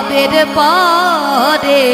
ভবের পরে।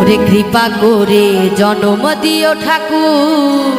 ওরে কৃপা করে জনম দিও ঠাকুর,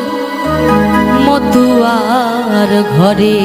মতুয়ার ঘরে।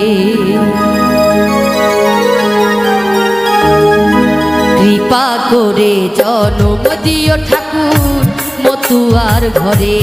কৃপা করে জনম দিও ঠাকুর, মতুয়ার ঘরে।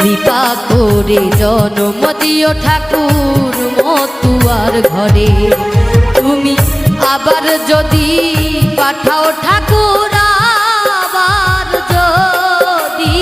কৃপা করে জনম দিও ঠাকুর, মতুয়ার ঘরে। আবার যদি পাঠাও ঠাকুর আবার যদি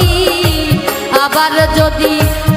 আবার যদি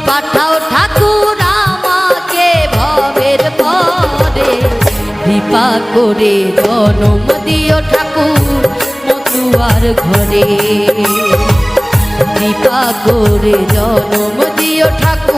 পাঠাও ঠাকুর আমাকে ভবের পরে, কৃপা করে জনম দিও ঠাকুর মতুয়ার ঘরে। কৃপা করে জনম দিও ঠাকুর